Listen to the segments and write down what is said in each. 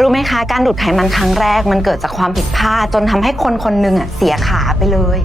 รู้ไหมคะการดูดไขมันครั้งแรกมันเกิดจากความผิดพลาดจนทำให้คนคนหนึ่งอะเสียขาไปเลย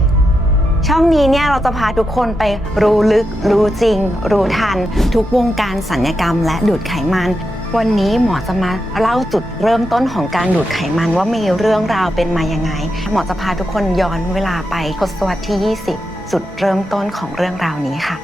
ช่องนี้เนี่ยเราจะพาทุกคนไปรู้ลึก รู้จริง รู้ทัน ทุกวงการสัญญกรรม และดูดไขมัน วันนี้หมอจะมาเล่าจุดเริ่มต้นของการดูดไขมันว่ามีเรื่องราวเป็นมายังไง หมอจะพาทุกคนย้อนเวลาไปทศวรรษที่ 20 จุดเริ่มต้นของเรื่องราวนี้ค่ะ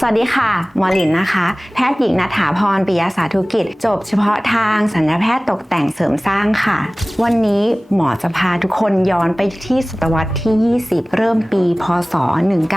สวัสดีค่ะหมอหลินนะคะ แพทย์หญิงนัฐาพรปิยสาธุกิจ จบเฉพาะทางสัญญาแพทย์ตกแต่งเสริมสร้างค่ะ วันนี้หมอจะพาทุกคนย้อนไปที่ศตวรรษที่ 20 เริ่มปี พศ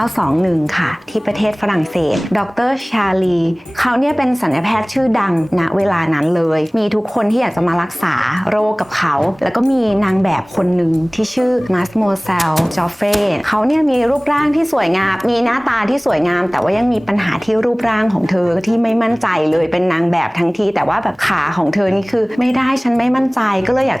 1921 ค่ะ ที่ประเทศฝรั่งเศส ดรชาลี เขาเนี่ยเป็นสัญญาแพทย์ชื่อดังณเวลานั้นเลย มีทุกคนที่อยากจะมารักษาโรคกับเขา แล้วก็มีนางแบบคนหนึ่งที่ชื่อมาสโมเซลจอฟเฟรเขาเนี่ยมีรูปร่างที่สวยงาม มีหน้าตาที่สวยงาม แต่ว่ายังมีปัญหาที่รูปร่างของเธอที่ไม่มั่นใจเลยเป็นนางแบบทั้งที แต่ว่าแบบขาของเธอนี่คือ ไม่ได้ฉันไม่มั่นใจก็เลยอยาก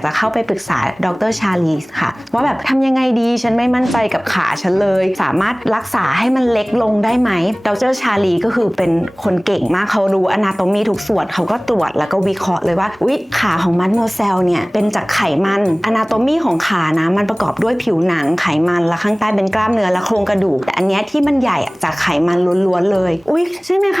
จะเข้าไปปรึกษาดรชาลีสค่ะ ว่าแบบทำยังไงดีฉันไม่มั่นใจกับขาฉันเลย สามารถรักษาให้มันเล็กลงได้ไหมดรชาลีก็คือเป็นคนเก่งมากเขารู้อนาโตมีทุกส่วนเขาก็ตรวจแล้วก็วิเคราะห์เลยว่าอุ๊ยขาของมัดโมเซลเนี่ยเป็นจากไขมันอนาโตมีของขานะมันประกอบด้วยผิวหนังไขมันและข้างใต้เป็นกล้ามเนื้อและโครงกระดูก แต่อันนี้ที่มันใหญ่จากไขมันล้วนๆเลยอุ๊ย ใช่ไหมค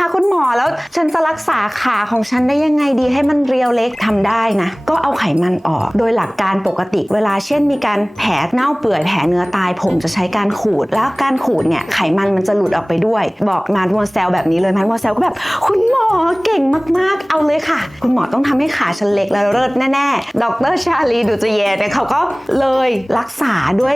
ะคุณหมอแล้วฉันจะรักษาขาของฉันได้ยังไงดีให้มันเรียวเล็กทำได้นะ ก็เอาไขมันออก โดยหลักการปกติเวลาเช่นมีการแผลเน่าเปื่อยแผลเนื้อตาย ผมจะใช้การขูด แล้วการขูดเนี่ยไขมันมันจะหลุดออกไปด้วย บอกมาดมัวเซลแบบนี้เลยมาดมัวเซลก็แบบ คุณหมอเก่งมากๆ เอาเลยค่ะ คุณหมอต้องทำให้ขาฉันเล็กและเลิศแน่ๆ ดรชาลีดูจเยเนี่ยเขาก็เลยรักษาด้วย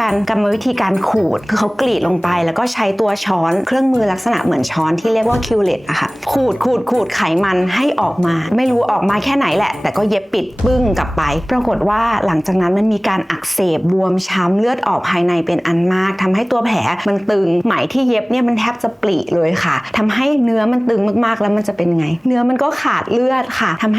การกรรมวิธีการขูดคือเขากรีดลงไป แล้วก็ใช้ตัวช้อนเครื่องมือลักษณะเหมือนช้อนที่เรียกว่าคิวเลตอะค่ะขูดขูดขูดไขมันให้ออกมา ไม่รู้ออกมาแค่ไหนแหละ แต่ก็เย็บปิดปึ้งกลับไป ปรากฏว่าหลังจากนั้นมันมีการอักเสบบวมช้ำเลือดออกภายในเป็นอันมากทำให้ตัวแผลมันตึงไหมที่เย็บเนี่ยมันแทบจะปริเลยค่ะทำให้เนื้อมันตึงมากๆแล้วมันจะเป็นไง เนื้อมันก็ขาดเลือดค่ะทำใ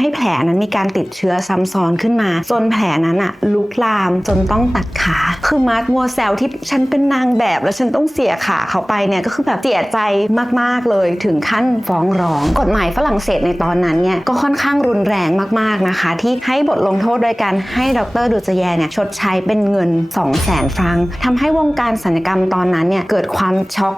ห้แผลนั้นมีการติดเชื้อซ้ำซ้อนขึ้นมาจนแผลนั้นอะลุกลามจนต้องตัดขาคือมาร์คมัวเซลที่ฉันเป็นนางแบบแล้วฉันต้องเสียขาเขาไปเนี่ยก็คือแบบเสียใจมากๆเลยถึงขั้นฟ้องร้อง กฎหมายฝรั่งเศสในตอนนั้นเนี่ยก็ค่อนข้างรุนแรงมากๆนะคะ ที่ให้บทลงโทษโดยการให้ดรดูจแยเนี่ยชดใช้เป็นเงิน 2 0 0แสนฟรังก์ทำให้วงการศัลยกรรมตอนนั้นเนี่ยเกิดความช็อก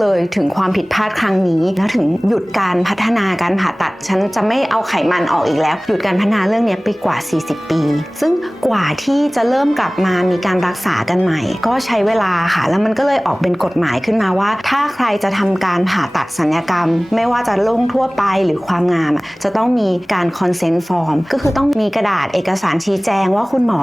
เลยถึงความผิดพลาดครั้งนี้ แล้วถึงหยุดการพัฒนาการผ่าตัด ฉันจะไม่เอาไขมันออกอีกแล้ว หยุดการพัฒนาเรื่องนี้ไปกว่า 40 ปี ซึ่งกว่าที่จะเริ่มกลับมามีการรักษากันใหม่ ก็ใช้เวลาค่ะ แล้วมันก็เลยออกเป็นกฎหมายขึ้นมาว่า ถ้าใครจะทำการผ่าตัดศัลยกรรม ไม่ว่าจะโล่งทั่วไปหรือความงามจะต้องมีการ consent form ก็คือต้องมีกระดาษเอกสารชี้แจงว่าคุณหมอ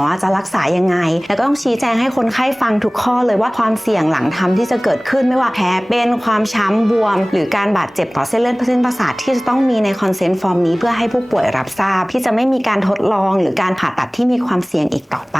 จะรักษายังไง แล้วก็ต้องชี้แจงให้คนไข้ฟังทุกข้อเลยว่าความเสี่ยงหลังทำที่จะเกิดขึ้นไม่ว่าแผลเป็นความช้ำบวม หรือการบาดเจ็บต่อเส้นเลือดเส้นประสาทที่จะต้องมีใน consent form นี้เพื่อให้ผู้ป่วยรับทราบ ที่จะไม่มีการทดลอง หรือการผ่าตัดที่มีความเสี่ยงอีกต่อไป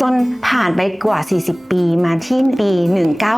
จนผ่านไปกว่า 40 ปีมาที่ปี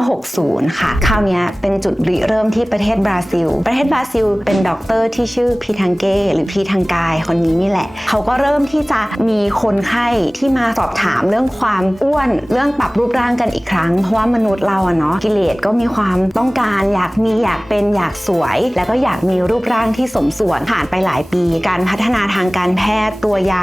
1960 ค่ะ คราวนี้เป็นจุดริเริ่มที่ประเทศบราซิล ประเทศบราซิล เป็นด็อกเตอร์ที่ชื่อพีทังเกหรือพีทังกายคนนี้นี่แหละ เขาก็เริ่มที่จะมีคนไข้ที่มาสอบถามเรื่องความอ้วน เรื่องปรับรูปร่างกันอีกครั้ง เพราะว่ามนุษย์เราอะเนาะกิเลสก็มีความต้องการอยากมีอยากเป็นอยากสวย แล้วก็อยากมีรูปร่างที่สมส่วนผ่านไปหลายปี การพัฒนาทางการแพทย์ตัวยา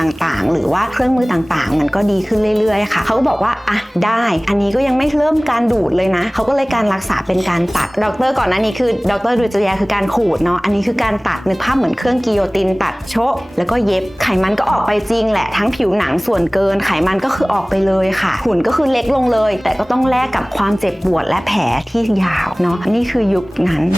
ต่างๆ หรือว่าเครื่องมือต่างๆ มันก็ดีขึ้นเรื่อยๆค่ะ เขาก็บอกว่าอะได้ อันนี้ก็ยังไม่เริ่มการดูดเลยนะ เขาก็เลยการรักษาเป็นการตัดดอกเตอร์ก่อนหน้านี้คือดอกเตอร์ดูจยาคือการขูดเนาะ อันนี้คือการตัดนึกภาพเหมือนเครื่องกิโยตินตัดโชะแล้วก็เย็บ ไขมันก็ออกไปจริงแหละ ทั้งผิวหนังส่วนเกิน ไขมันก็คือออกไปเลยค่ะ หุ่นก็คือเล็กลงเลย แต่ก็ต้องแลกกับความเจ็บปวดและแผลที่ยาวเนาะ นี่คือยุคนั้น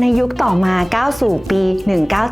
ในยุคต่อมาก้าวสู่ปี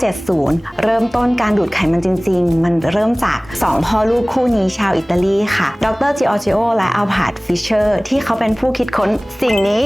1970 เริ่มต้นการดูดไขมันจริง ๆ มันเริ่มจาก 2 พ่อลูกคู่นี้ชาวอิตาลีค่ะ ดรจิออจิโอและอัลพาร์ดฟิชเชอร์ ที่เขาเป็นผู้คิดค้นสิ่งนี้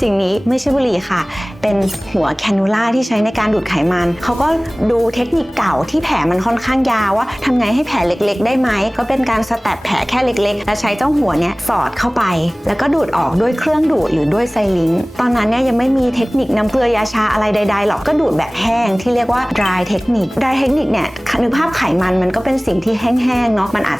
สิ่งนี้ไม่ใช่บุหรี่ค่ะ เป็นหัวแคนูล่าที่ใช้ในการดูดไขมัน เขาก็ดูเทคนิคเก่าที่แผลมันค่อนข้างยาวว่าทำไงให้แผลเล็ก ๆ ได้ไหม ก็เป็นการสแตปแผลแค่เล็ก ๆ แล้วใช้เจ้าหัวเนี้ยสอดเข้าไป แล้วก็ดูดออกด้วยเครื่องดูดหรือด้วยไซลิงตอนนั้นเนี่ยยังไม่มีเทคนิคน้ำเกลือยาชาอะไรใด ๆ หรอกก็ดูดแบบแห้งที่เรียกว่า dry technique dry technique เนี่ยนึกภาพไขมันมันก็เป็นสิ่งที่แห้งๆเนาะมันอาจ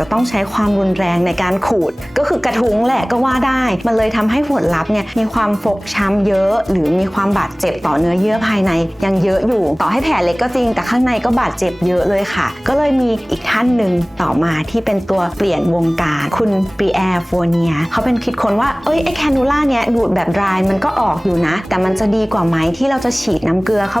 จะต้องใช้ความรุนแรงในการขูด ก็คือกระทุ้งแหละก็ว่าได้ มันเลยทำให้ผลลัพธ์เนี่ยมีความฟกช้ำเยอะ หรือมีความบาดเจ็บต่อเนื้อเยื่อภายในยังเยอะอยู่ ต่อให้แผลเล็กก็จริง แต่ข้างในก็บาดเจ็บเยอะเลยค่ะ ก็เลยมีอีกท่านหนึ่งต่อมาที่เป็นตัวเปลี่ยนวงการ คุณปรีแอร์โฟเนียเขาเป็นคิดค้นว่าเอ้ยไอแคนูล่าเนี่ยดูดแบบดรายมันก็ออกอยู่นะ แต่มันจะดีกว่าไหมที่เราจะฉีดน้ำเกลือเข้า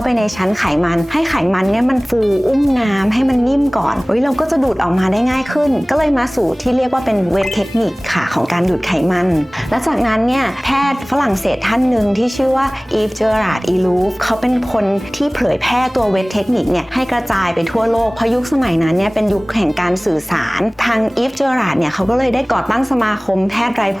ไปในชั้นไขมัน ให้ไขมันเนี่ยมันฟูอุ้มน้ำให้มันนิ่มก่อนเฮ้ยเราก็จะดูดออกมาได้ง่ายขึ้น ก็เลยมาสู่ที่เรียกว่าเป็นเวทเทคนิคค่ะของการดูดไขมัน และจากนั้นเนี่ยแพทย์ฝรั่งเศสท่านหนึ่งที่ชื่อว่าอีฟเจอราร์ดอีลูฟเขาเป็นคนที่เผยแพร่ตัวเวทเทคนิคเนี่ยให้กระจายไปทั่วโลก เพราะยุคสมัยนั้นเนี่ยเป็นยุคแห่งการสื่อสาร ทางอีฟเจอราดเนี่ยเขาก็เลยได้ก่อตั้งสมาคมแพทย์ไร้พ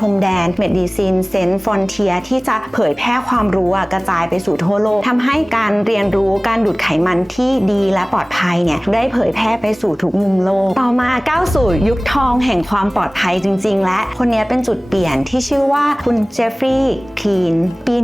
รมแดน Medicine Sans Frontier ที่จะเผยแพร่ความรู้อะกระจายไปสู่ทั่วโลกทำให้การเรียนรู้การดูดไขมันที่ดีและปลอดภัยเนี่ยได้เผยแพร่ไปสู่ทุกมุมโลก ต่อมาก้าวสู่ยุคทองแห่งความปลอดภัยจริง ๆ และคนนี้เป็นจุดเปลี่ยนที่ชื่อว่าคุณเจฟฟรีย์คลีนปี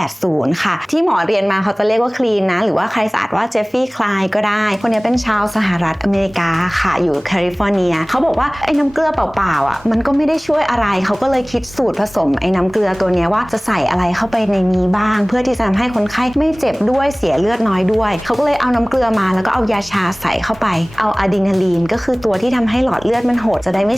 1980 ค่ะ ที่หมอเรียนมาเขาจะเรียกว่าคลีนนะ หรือว่าใครสะอาดว่าเจฟฟี่คลายก็ได้ คนนี้เป็นชาวสหรัฐอเมริกาค่ะ อยู่แคลิฟอร์เนีย เขาบอกว่าไอ้น้ำเกลือเปล่าๆอะ มันก็ไม่ได้ช่วยอะไร เขาก็เลยคิดสูตรผสมไอ้น้ำเกลือตัวนี้ว่าจะใส่อะไรเข้าไปในนี้บ้าง เพื่อที่จะทำให้คนไข้ไม่เจ็บด้วยเสียเลือดน้อยด้วย เขาก็เลยเอาน้ำเกลือมาแล้วก็เอายาชาใส่เข้าไป เอาอะดรีนาลีนก็คือตัวที่ทำให้หลอดเลือดมันโหดจะได้ไม่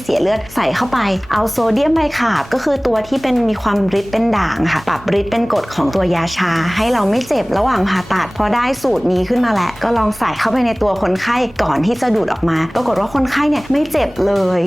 เสียเลือดใส่เข้าไป เอาโซเดียมไบคาร์บก็คือตัวที่เป็นมีความฤทธิ์เป็นด่างค่ะ ปรับฤทธิ์เป็นกรดของตัวยาชาให้เราไม่เจ็บระหว่างผ่าตัดพอได้สูตรนี้ขึ้นมาแล้ว ก็ลองใส่เข้าไปในตัวคนไข้ก่อนที่จะดูดออกมา ปรากฏว่าคนไข้เนี่ยไม่เจ็บเลย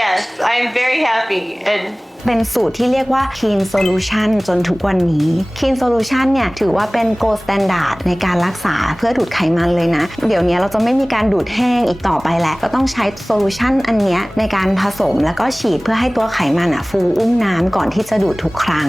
Yes, I'm very happy. And เป็นสูตรที่เรียกว่า Clean Solution จนทุกวันนี้ Clean Solution เนี่ยถือว่าเป็น gold standard ในการรักษาเพื่อดูดไขมันเลยนะ เดี๋ยวนี้เราจะไม่มีการดูดแห้งอีกต่อไปแล้ว ก็ต้องใช้โซลูชันอันเนี้ยในการผสมแล้วก็ฉีดเพื่อให้ตัวไขมันอะฟูอุ้มน้ำก่อนที่จะดูดทุกครั้ง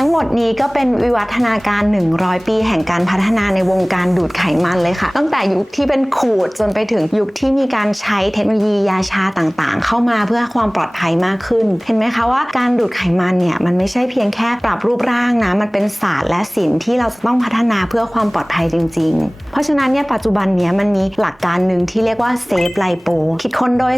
ทั้งหมดนี้ก็เป็นวิวัฒนาการ 100 ปีแห่งการพัฒนาในวงการดูดไขมันเลยค่ะ ตั้งแต่ยุคที่เป็นขูดจนไปถึงยุคที่มีการใช้เทคโนโลยียาชาต่างๆ เข้ามาเพื่อความปลอดภัยมากขึ้น เห็นไหมคะว่าการดูดไขมันเนี่ยมันไม่ใช่เพียงแค่ปรับรูปร่างนะ มันเป็นศาสตร์และศิลป์ที่เราจะต้องพัฒนาเพื่อความปลอดภัยจริง ๆ เพราะฉะนั้นเนี่ยปัจจุบันเนี้ยมันมีหลักการหนึ่งที่เรียกว่าเซฟไลโปคิดค้นโดย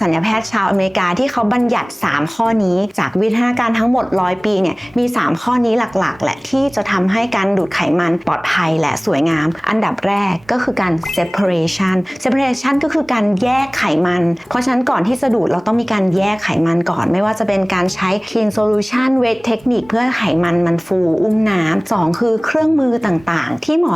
สัญญาแพทย์ชาวอเมริกาที่เขาบัญญัติ 3 ข้อนี้ จากวิทยาการทั้งหมด 100 ปีเนี่ยมี 3 ข้อนี้หลักๆ แหละที่จะทำให้การดูดไขมันปลอดภัยและสวยงาม อันดับแรกก็คือการ separation separation ก็คือการแยกไขมัน เพราะฉะนั้นก่อนที่จะดูดเราต้องมีการแยกไขมันก่อน ไม่ว่าจะเป็นการใช้ clean solution weight technique เพื่อไขมันมันฟูอุ้มน้ำสองคือเครื่องมือต่างๆ ที่หมอ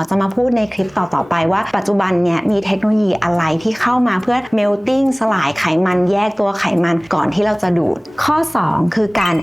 จะมาพูดในคลิปต่อๆไปว่าปัจจุบันเนี่ยมีเทคโนโลยีอะไรที่เข้ามาเพื่อ melting สลายไขมันแยกตัวไขมันก่อนที่เราจะดูด ข้อ 2 คือการ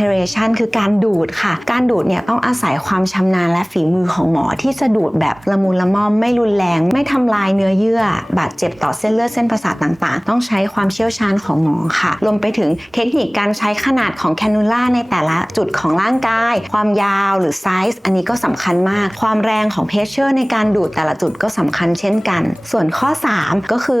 aspiration คือการดูดค่ะ การดูดเนี่ยต้องอาศัยความชำนาญและฝีมือของหมอที่จะดูดแบบละมุนละม่อมไม่รุนแรง ไม่ทำลายเนื้อเยื่อบาดเจ็บต่อเส้นเลือดเส้นประสาทต่างๆ ต้องใช้ความเชี่ยวชาญของหมอค่ะ รวมไปถึงเทคนิคการใช้ขนาดของแคนูล่าในแต่ละจุดของร่างกาย ความยาวหรือไซส์อันนี้ก็สำคัญมาก ความแรงของเพชเชอร์ในการดูดแต่ละจุดก็สำคัญเช่นกัน ส่วนข้อ 3 ก็คือ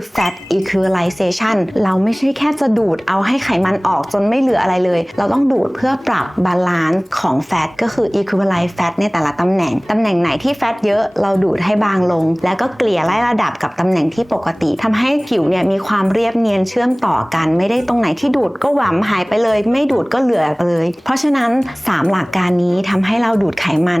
fat equalization เราไม่ใช่แค่จะดูดเอาให้ไขมันออกจนไม่เหลืออะไรเลย เราต้องดูดเพื่อพื่อปรับบาลานซ์ของแฟตก็คือ equalize fat ในแต่ละตำแหน่ง ตำแหน่งไหนที่แฟตเยอะเราดูดให้บางลง แล้วก็เกลี่ยไล่ระดับกับตำแหน่งที่ปกติทำให้ผิวเนี่ยมีความเรียบเนียนเชื่อมต่อกัน ไม่ได้ตรงไหนที่ดูดก็หวำหายไปเลย ไม่ดูดก็เหลือไปเลย เพราะฉะนั้น 3 หลักการนี้ทำให้เราดูดไขมัน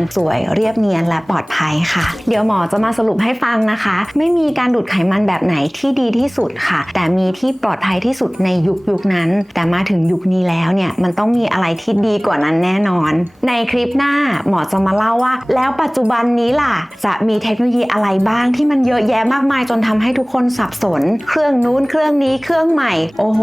สวยเรียบเนียนและปลอดภัยค่ะ เดี๋ยวหมอจะมาสรุปให้ฟังนะคะ ไม่มีการดูดไขมันแบบไหนที่ดีที่สุดค่ะ แต่มีที่ปลอดภัยที่สุดในยุคยุคนั้น แต่มาถึงยุคนี้แล้วเนี่ยมันต้องมีอะไรที่ดีกว่านั้นแน่นอน ในคลิปหน้าหมอจะมาเล่าว่า แล้วปัจจุบันนี้ล่ะ จะมีเทคโนโลยีอะไรบ้างที่มันเยอะแยะมากมายจนทำให้ทุกคนสับสน เครื่องนู้นเครื่องนี้เครื่องใหม่ โอ้โห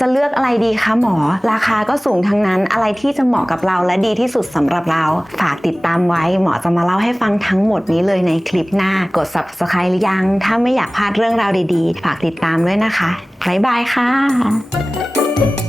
จะเลือกอะไรดีคะหมอ ราคาก็สูงทั้งนั้นอะไรที่จะเหมาะกับเราและดีที่สุดสำหรับเรา ฝากติดตามไว้หมอจะมาเล่าให้ฟังทั้งหมดนี้เลยในคลิปหน้ากด subscribe หรือยัง ถ้าไม่อยากพลาดเรื่องราวดีๆ ฝากติดตามด้วยนะคะ บ๊ายบายค่ะ